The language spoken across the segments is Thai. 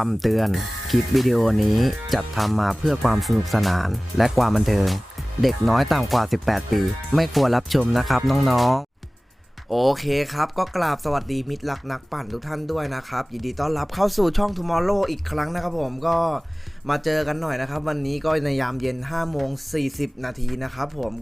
คำเตือน คลิปวิดีโอนี้จัดทำมาเพื่อความสนุกสนานและความบันเทิง เด็กน้อยต่ำกว่า 18 ปี ไม่ควรรับชมนะครับน้องๆ โอเคครับก็กราบสวัสดีมิตรรักนักปั่นทุกท่านด้วยนะครับ ยินดีต้อนรับเข้าสู่ช่อง Tomorrow อีกครั้งนะครับผมก็มาเจอกันหน่อยนะครับ วันนี้ก็ในยามเย็น5โมง40 นาทีนะครับผม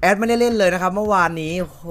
แอดไม่ได้เล่นเลยนะครับ เมื่อวานนี้โอ้โห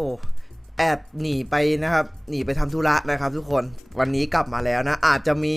แอบหนีไปนะครับ หนีไปทำธุระนะครับทุกคนวันนี้กลับมาแล้วนะ อาจจะมี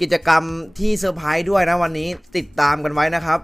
กิจกรรมที่เซอร์ไพรส์ด้วยนะวันนี้ติดตามกันไว้นะครับ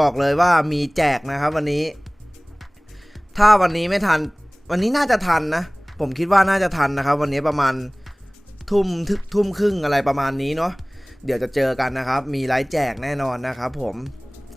บอกเลยว่ามีแจกนะครับวันนี้ ถ้าวันนี้ไม่ทัน วันนี้น่าจะทันนะ ผมคิดว่าน่าจะทันนะครับ วันนี้ประมาณทุ่มทึทุ่มครึ่งอะไรประมาณนี้เนาะเดี๋ยวจะเจอกันนะครับ มีไลฟ์แจกแน่นอนนะครับ ผม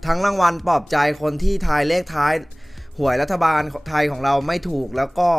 ทั้งรางวัลปลอบใจคนที่ทายเลขท้ายหวยรัฐบาลไทยของเราไม่ถูกแล้วก็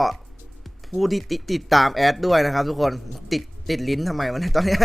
ผู้ที่ติดติดตามแอดด้วยนะครับ ทุกคนติดติดลิ้นทำไมวะเนี่ยตอนนี้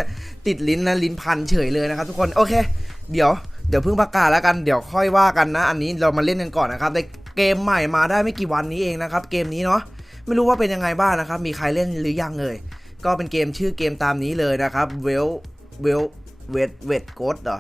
ติดลิ้นนะลิ้นพันเฉยเลยนะครับ ทุกคนโอเค เดี๋ยวเดี๋ยวเพิ่งประกาศแล้วกันเดี๋ยวค่อยว่ากันนะ อันนี้เรามาเล่นกันก่อนนะครับในเกมใหม่มาได้ไม่กี่วันนี้เองนะครับ เกมนี้เนาะไม่รู้ว่าเป็นยังไงบ้างนะครับ มีใครเล่นหรือยังเลยก็เป็นเกมชื่อเกมตามนี้เลยนะครับเวลเวลเวทเวทโกดเหรอ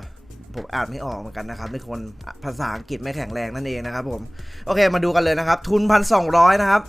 ผมอ่านไม่ออกเหมือนกันนะครับในคนภาษาอังกฤษไม่แข็งแรงนั่นเองนะครับผมโอเคมาดูกันเลยนะครับ ทุนพันสองร้อยนะครับ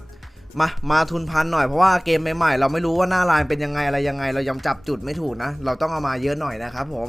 มามาทุนพันหน่อยเพราะว่าเกมใหม่ๆเราไม่รู้ว่าหน้าลน์เป็นยังไงอะไรยังไง เรายังจับจุดไม่ถูกนะ เราต้องเอามาเยอะหน่อยนะครับผม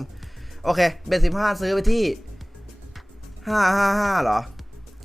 โอเคเบสสิบห้าซื้อไปที่ห้าห้าห้าเหรอ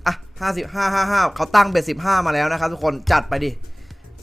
อะห้าสิบห้าห้าห้าเขาตั้งเบสสิบห้ามาแล้วนะครับทุกคนจัดไปดิ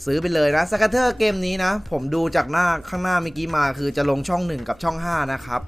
ซื้อไปเลยนะสกัตเตอร์เกมนี้นะ ผมดูจากหน้าข้างหน้าเมื่อกี้มาคือจะลงช่อง 1 กับช่อง 5 นะครับ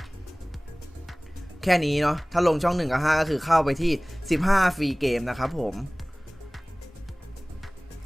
แค่นี้เนาะถ้าลงช่อง 1 กับ 5 ก็คือเข้าไปที่ 15 ฟรีเกมนะครับผม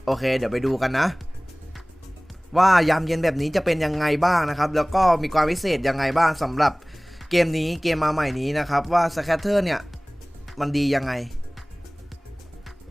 โอเค เดี๋ยวไปดูกันนะ ว่ายามเย็นแบบนี้จะเป็นยังไงบ้างนะครับ แล้วก็มีความพิเศษยังไงบ้างสำหรับเกมนี้เกมมาใหม่นี้นะครับว่าสแคตเตอร์เนี่ย มันดียังไง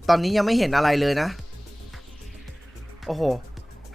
ตอนนี้ยังไม่เห็นอะไรเลยนะ โอ้โห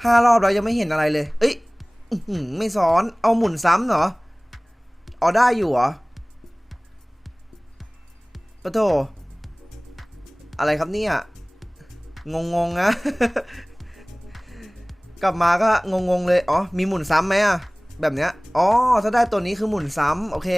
ห้ารอบแล้วยังไม่เห็นอะไรเลย เอ้ยไม่ซ้อนเอาหมุนซ้ำเหรอเอาได้อยู่เหรอปะโถอะไรครับเนี่ย งงงๆนะ กลับมาก็งงๆเลย อ๋อ มีหมุนซ้ำไหมอะแบบเนี้ย อ๋อ ถ้าได้ตัวนี้คือหมุนซ้ำโอเค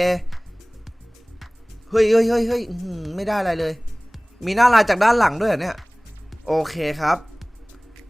เฮ้ยเฮ้ยเฮ้ยเฮ้ยไม่ได้อะไรเลย มีหน้าลายจากด้านหลังด้วยเนี่ย โอเคครับ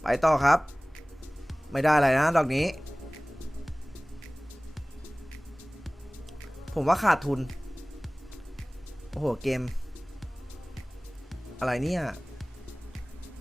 ไปต่อครับ ไม่ได้อะไรนะดอกนี้ ผมว่าขาดทุน โอ้โห เกม อะไรเนี่ย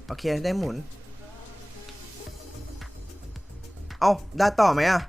โอเคได้หมุน เอาได้ต่อไหมอะ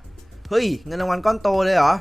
เฮ้ย เงินรางวัลก้อนโตเลยเหรอ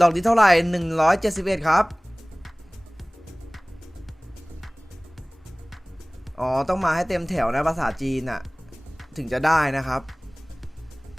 ดอกที่เท่าไหร่หนึ่งร้อยเจ็ดสิบเอ็ดครับ อ๋อ ต้องมาให้เต็มแถวนะภาษาจีนอะถึงจะได้นะครับ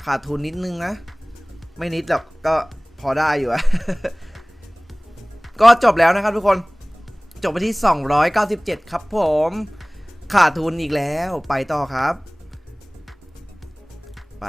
ขาดทุนนิดนึงนะ ไม่นิดหรอกก็พอได้อยู่อะก็จบแล้วนะครับทุกคนจบไปที่ 297 ครับผม ขาดทุนอีกแล้วไปต่อครับ ไป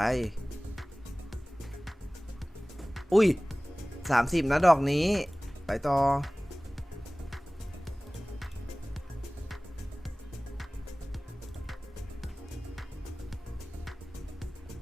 อุ้ย30นะดอกนี้ ไปต่อ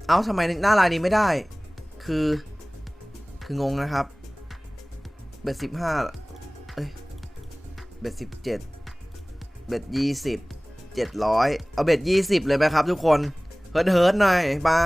เอาทำไมหน้าลายนี้ไม่ได้ คือ คืองงนะครับ เบ็ดสิบห้าเอ้ย เบ็ดสิบเจ็ดเบ็ดยี่สิบ เจ็ดร้อยเอาเบ็ดยี่สิบเลยไหมครับทุกคนเฮิร์ทเฮิร์ทหน่อยมา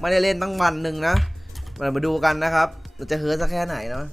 ไม่ได้เล่นตั้งวันหนึ่งนะมามาดูกันนะครับเราจะเฮิร์ทสักแค่ไหนเนาะ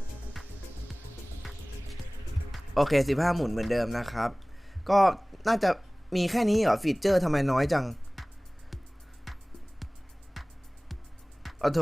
โอเคสิบห้าหมุนเหมือนเดิมนะครับ ก็น่าจะมีแค่นี้เหรอฟีเจอร์ทำไมน้อยจังโอ้โถ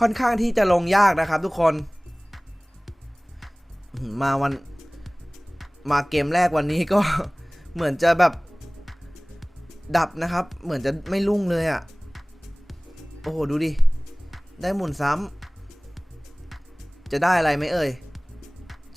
ค่อนข้างที่จะลงยากนะครับ ทุกคนมาวัน มาเกมแรกวันนี้ก็ เหมือนจะแบบ ดับนะครับ เหมือนจะไม่รุ่งเลยอะ่ะ โอ้โห ดูดิ ได้หมุนซ้ำจะได้อะไรไหมเอ่ย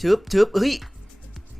ชึบชึบเฮ้ย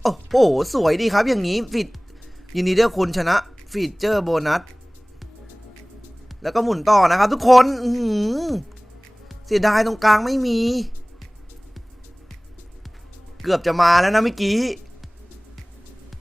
โอ้โห สวยดีครับ อย่างนี้ฟิตยินดีด้วยคุณชนะ ฟีเจอร์โบนัส แล้วก็หมุนต่อนะครับทุกคน อื เสียดายตรงกลางไม่มี เกือบจะมาแล้วนะเมื่อกี้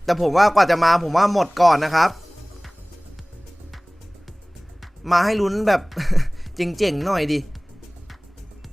แต่ผมว่ากว่าจะมาผมว่าหมดก่อนนะครับ มาให้ลุ้นแบบ เจ๋งๆหน่อยดิ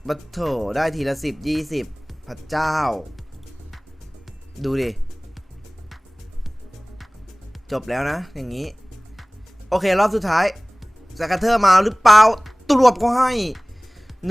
บัตโถได้ทีละสิบยี่สิบพระเจ้า ดูดิ จบแล้วนะ อย่างนี้ โอเค รอบสุดท้ายสกัเทอร์มาหรือเปล่าตรวจก็ให้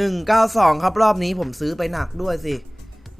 192 ครับรอบนี้ผมซื้อไปหนักด้วยสิ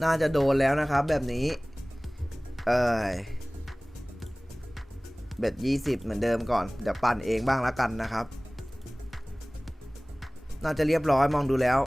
น่าจะโดนแล้วนะครับ แบบนี้ เอ้ยเบ็ด20 เหมือนเดิมก่อน เดี๋ยวปั่นเองบ้างแล้วกันนะครับ น่าจะเรียบร้อยมองดูแล้ว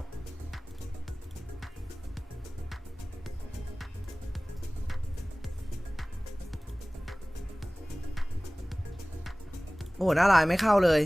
โอ้หน้าลายไม่เข้าเลย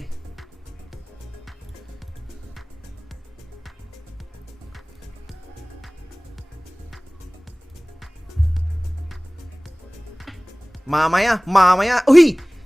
มาไหมอะมาไหมอะอุ้ย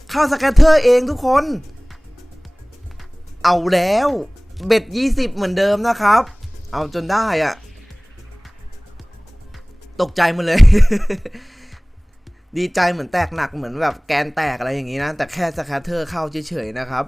เข้าสแกตเตอร์เองทุกคน เอาแล้วเบ็ด20 เหมือนเดิมนะครับ เอาจนได้อะตกใจหมดเลย ดีใจเหมือนแตกหนักเหมือนแบบแกนแตกอะไรอย่างนี้นะ แต่แค่สแคตเตอร์เข้าเฉยๆนะครับ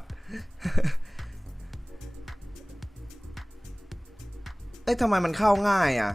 เอ้ยทำไมมันเข้าง่ายอะ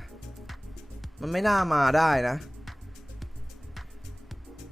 มันไม่น่ามาได้นะ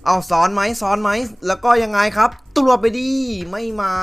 เอาซ้อนไหมซ้อนไหมแล้วก็ยังไงครับตรวไปดีไม่มา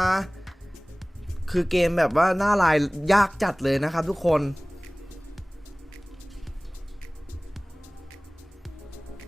คือเกมแบบว่าหน้าลายยากจัดเลยนะครับทุกคน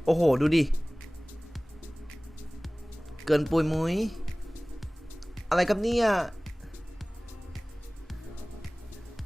โอ้โห ดูดิ เกินปุยมุ้ยอะไรกับเนี่ย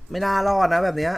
ไม่น่ารอดนะแบบเนี้ย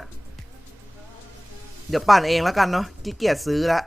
เดี๋ยวปั่นเองแล้วกันเนาะขี้เกียจซื้อละ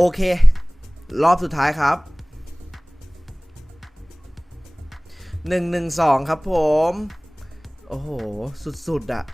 โอเค รอบสุดท้ายครับหนึ่งหนึ่งสองครับผม โอ้โห สุดๆอะ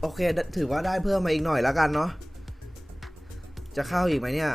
โอเค ถือว่าได้เพิ่มมาอีกหน่อยแล้วกันเนาะ จะเข้าอีกไหมเนี่ย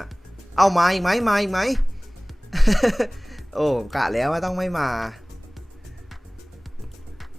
เอามาอีกไหมมาอีกไหม โอ้กะแล้วว่าต้องไม่มา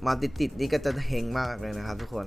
มาติดๆนี่ก็จะเฮงมากเลยนะครับทุกคน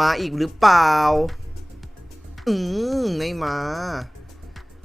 มาอีกหรือเปล่า อืมไม่มา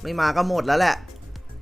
ไม่มาก็หมดแล้วแหละ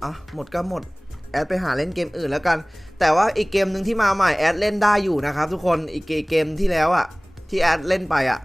อะ หมดก็หมด แอดไปหาเล่นเกมอื่นแล้วกัน แต่ว่าอีกเกมหนึ่งที่มาใหม่แอดเล่นได้อยู่นะครับ ทุกคน อีกเกมที่แล้วอะที่แอดเล่นไปอะ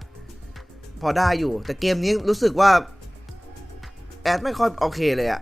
พอได้อยู่ แต่เกมนี้รู้สึกว่าแอดไม่ค่อยโอเคเลยอะ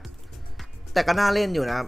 แต่ก็น่าเล่นอยู่นะครับ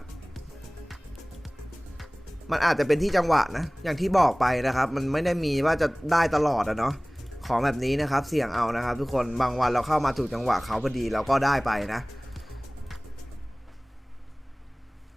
มันอาจจะเป็นที่จังหวะนะ อย่างที่บอกไปนะครับ มันไม่ได้มีว่าจะได้ตลอดอะเนาะ ของแบบนี้นะครับ เสี่ยงเอานะครับ ทุกคนบางวันเราเข้ามาถูกจังหวะเขาพอดีเราก็ได้ไปนะ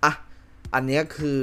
อะอันนี้คือ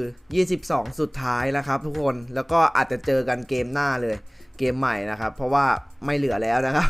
22 สุดท้ายนะครับ ทุกคนแล้วก็อาจจะเจอกันเกมหน้าเลย เกมใหม่นะครับ เพราะว่าไม่เหลือแล้วนะครับ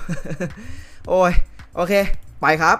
โอ้ยโอเค ไปครับ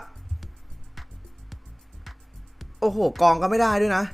โอ้โหกองก็ไม่ได้ด้วยนะ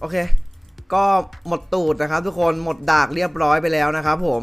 โอเค ก็หมดตูดนะครับ ทุกคนหมดดากเรียบร้อยไปแล้วนะครับ ผม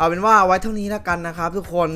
เอาเป็นว่าไว้เท่านี้แล้วกันนะครับ ทุกคน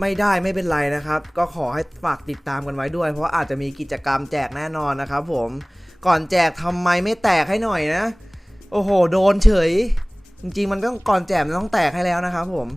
ไม่ได้ไม่เป็นไรนะครับ ก็ขอให้ฝากติดตามกันไว้ด้วย เพราะอาจจะมีกิจกรรมแจกแน่นอนนะครับ ผมก่อนแจกทำไมไม่แตกให้หน่อยนะ โอ้โห โดนเฉย จริงๆ มันต้องก่อนแจกมันต้องแตกให้แล้วนะครับผม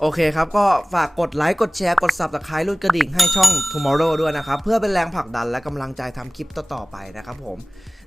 โอเคครับ ก็ฝากกดไลค์ กดแชร์ กด subscribe รูดกระดิ่งให้ช่อง tomorrow ด้วยนะครับ เพื่อเป็นแรงผลักดันและกำลังใจทำคลิปต่อๆไปนะครับผม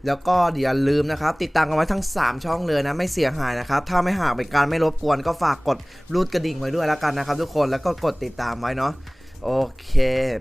แล้วก็อย่าลืมนะครับ ติดตามกันไว้ทั้ง 3 ช่องเลยนะ ไม่เสียหายนะครับ ถ้าไม่หากเป็นการไม่รบกวนก็ฝากกดรูดกระดิ่งไว้ด้วยแล้วกันนะครับ ทุกคนแล้วก็กดติดตามไว้เนาะโอเค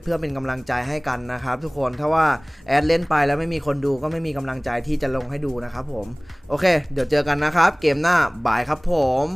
เพื่อเป็นกำลังใจให้กันนะครับ ทุกคนถ้าว่าแอดเล่นไปแล้วไม่มีคนดูก็ไม่มีกำลังใจที่จะลงให้ดูนะครับผม โอเค เดี๋ยวเจอกันนะครับ เกมหน้าบายครับผม